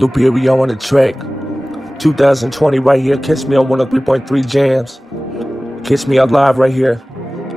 Luperio on the track. 2020 right here. Catch me on 103.3 Jams. Catch me out live right here.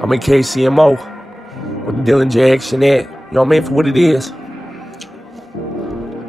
I'm in KCMO with Dylan J Action at. You know what I mean? For what it is.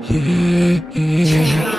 Yeah, yeah.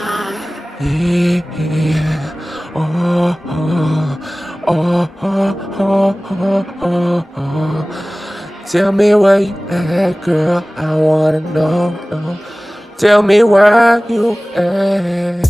Oh, oh, oh, oh, oh, oh, oh. Tell me where you at, girl. I wanna know. know. Tell me where you at.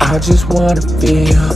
I just wanna feel.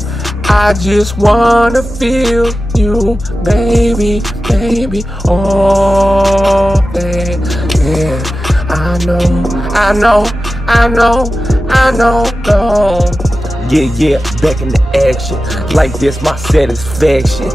I just wanna feel you, baby, baby. Oh, yeah, yeah. I know, I know, I know, I know, no. Yeah, yeah, back in the action. Like this, my satisfaction.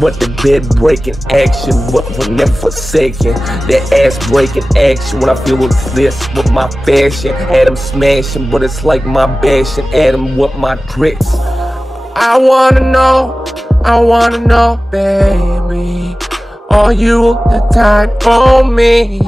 But the bed breaking action, but for never forsaken. That ass breaking action when I feel with this, with my fashion. Adam smashing, but it's like my bashing. Adam with my tricks. I wanna know, I wanna know, baby. Are you the type for me?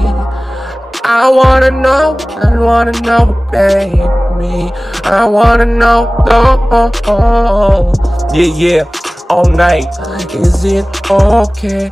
I wanna know, I wanna know, baby. I wanna know, oh, oh, oh. yeah, yeah, all night. Is it okay?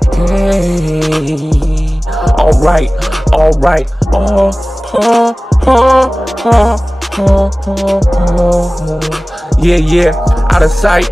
Alright, alright, oh, oh, oh, oh, oh, oh, oh. yeah, yeah, out of sight,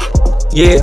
yeah.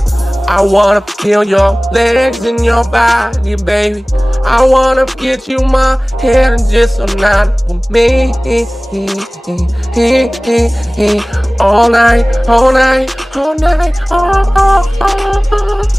I wanna feel your legs and your body, baby. I wanna get you my head and just a night with me. All night, all night, all night. Oh, oh, oh,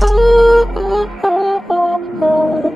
oh, oh, oh,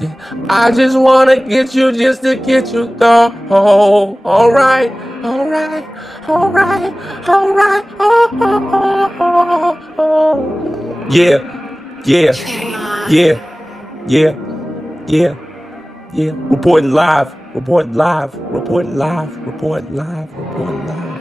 yeah. I just wanna get you just to get you though. Oh, alright, alright, alright, alright. Oh, oh, oh, oh. Yeah, yeah, yeah, yeah. Yeah, yeah. Reporting live, reporting live, reporting live, reporting live, reporting live.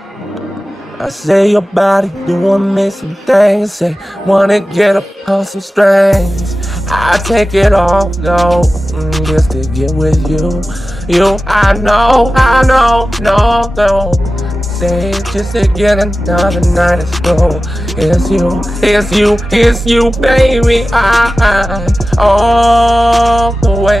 I say your body doing me some things, say wanna get up on some strings. I take it all, no, mm, just to get with you. You, I know, I know, no, no say just to get another night of snow. It's you, it's you, it's you, baby. I, I all the way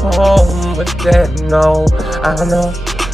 home, but that no, I know,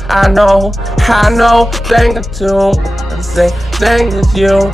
I know, I know. Thank you to say thank you.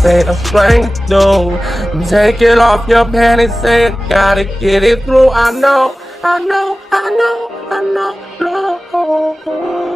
Say I'm trying to do. Take it off your panties, say gotta get it through. I know, I know, I know, I know, no.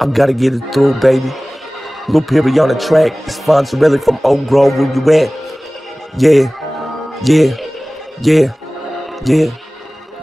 I gotta get it through, baby. Luperio on the track. It's Fonzarelli from Oak Grove. Where you at? Yeah, yeah, yeah, yeah,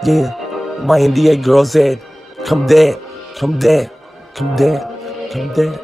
yeah. My NDA girl said, come there, come there, come there, come there.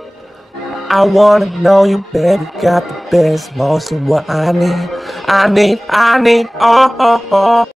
I wanna know you, baby. Got the best, most of what I need. I need, I need, oh, oh, oh.